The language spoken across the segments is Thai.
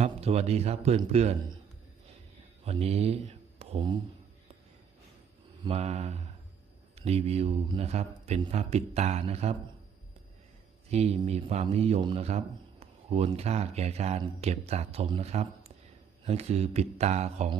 ครับ สวัสดีครับเพื่อนเพื่อนๆวันนี้ผมมารีวิวนะครับ เป็นผ้าปิดตานะครับ ที่มีความนิยมนะครับ ควรค่าแก่การเก็บสะสมนะครับ นั่นคือปิดตาของ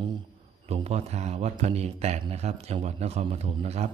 หลวงพ่อทาวัดพะเนียงแตกนะครับ จังหวัดนครปฐมนะครับ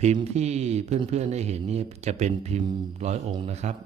พิมพ์ที่เพื่อนๆได้เห็นนี่จะเป็นพิมพ์ร้อยองค์นะครับ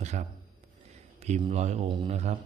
นะครับ พิมพ์ร้อยองค์นะครับ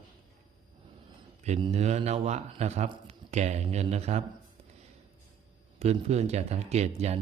เป็นเนื้อนวะนะครับ แก่เงินนะครับ เพื่อนๆจะสังเกตยัน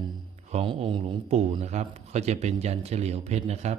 ขององค์หลวงปู่นะครับ ก็จะเป็นยันเฉลียวเพชรนะครับ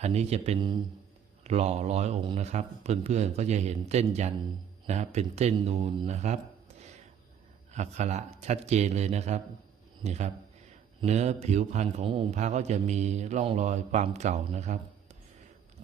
อันนี้จะเป็นหล่อร้อยองค์นะครับ เพื่อนๆก็จะเห็นเส้นยันนะครับเป็นเส้นนูนนะครับ อักขระชัดเจนเลยนะครับนี่ครับ เนื้อผิวพรรณขององค์พระก็จะมีร่องรอยความเก่านะครับ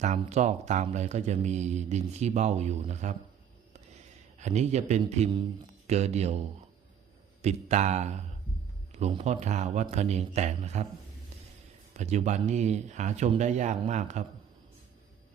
ตามซอกตามอะไรก็จะมีดินขี้เบ้าอยู่นะครับ อันนี้จะเป็นพิมพ์เกอเดี่ยว ปิดตา หลวงพ่อทาวัดพะเนียงแตกนะครับ ปัจจุบันนี้หาชมได้ยากมากครับ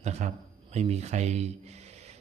นะครับ ไม่มีใคร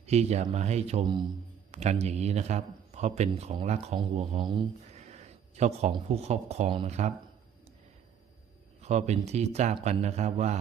ที่จะมาให้ชมกันอย่างนี้นะครับ เพราะเป็นของรักของห่วงของเจ้าของผู้ครอบครองนะครับก็เป็นที่ทราบกันนะครับว่า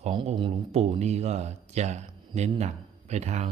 ขององค์หลวงปู่นี่ก็จะเน้นหนักไปทาง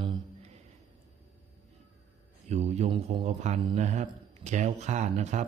อยู่ยงคงกระพันนะครับแค้วคลาดนะครับ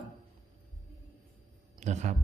นะครับ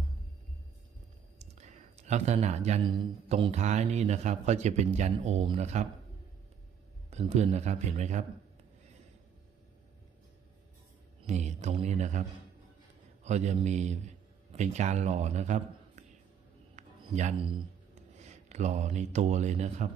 ลักษณะยันตรงท้ายนี่นะครับ ก็จะเป็นยันโอมนะครับ เพื่อนๆนะครับเห็นไหมครับ นี่ตรงนี้นะครับ ก็จะมีเป็นการหล่อนะครับ ยันหล่อในตัวเลยนะครับ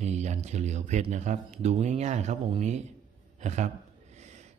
นี่ยันเฉลียวเพชรนะครับ ดูง่ายๆครับองค์นี้นะครับ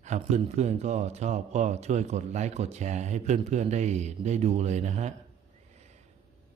หากเพื่อนๆก็ชอบก็ช่วยกดไลค์กดแชร์ให้เพื่อนๆได้ได้ดูเลยนะฮะ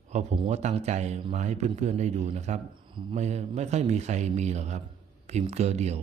เพราะผมก็ตั้งใจมาให้เพื่อนๆได้ดูนะครับ ไม่ไม่ค่อยมีใครมีหรอกครับ พิมพ์เกอเดี่ยว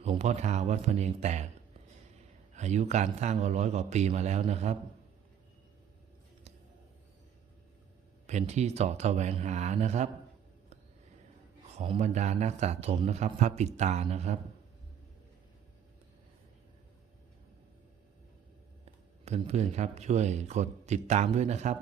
หลวงพ่อทาวัดพเนียงแตก อายุการสร้างก็ร้อยกว่าปีมาแล้วนะครับ เป็นที่เสาะแสวงหานะครับ ของบรรดานักสะสมนะครับ พระปิดตานะครับ เพื่อนๆครับช่วยกดติดตามด้วยนะครับ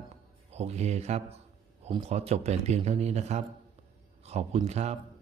โอเคครับ ผมขอจบเป็นเพียงเท่านี้นะครับ ขอบคุณครับ